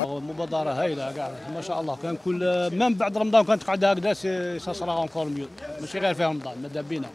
مبادرة هايلة كاع ما شاء الله. كان كل من بعد رمضان كانت قاعدة هكذا c'est ça sera encore mieux ماشي غير في رمضان ماذا بينا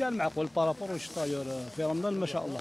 معقول par rapport واش طاير في رمضان ما شاء الله.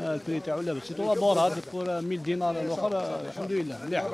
ال prix تاعو لاباس. surtout لابور هذيك pour 1000 دينار الآخر الحمد لله. مليح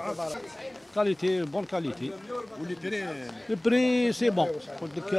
qualité bonne qualité ال prix c'est bon قلت لك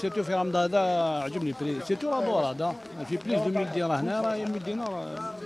surtout في رمضان هذا عجبني ال prix surtout لابور هذا. في plus de 1000 دينار هنا. راه 1000 دينار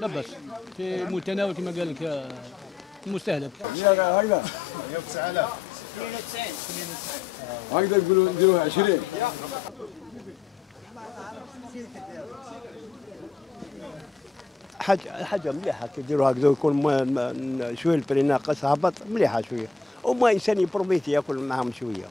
لاباس في متناول كما قال لك المستهلك هكذا هكذا نقولوا نديروها 20 حاجة حاجة مليحة كي يديروا هكذا يكون شوية ال prix ناقص هبط مليحة شوية. وما إنسان ي profiter ياكل معاهم شوية.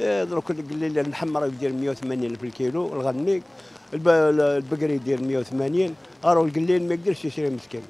إيه، دروك الليل الحمراء يدير 180 في الكيلو الغني. الب- البقري يدير 180 ارو القليل ما يقدرش يشري مسكين.